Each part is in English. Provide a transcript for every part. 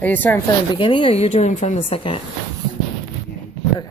Are you starting from the beginning or are you doing from the second? Okay.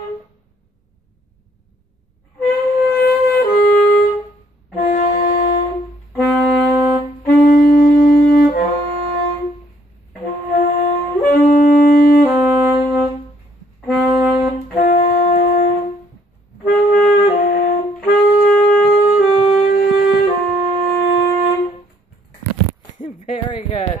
Very good.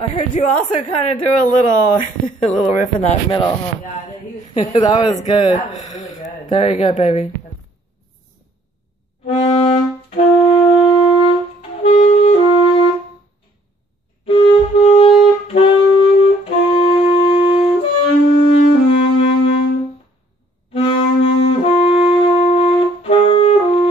I heard you also kind of do a little, a little riff in that middle. Huh? Yeah, he was that was good. That was really good. Very good, baby.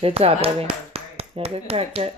Good job, baby. That was. Yeah, good crack. Good.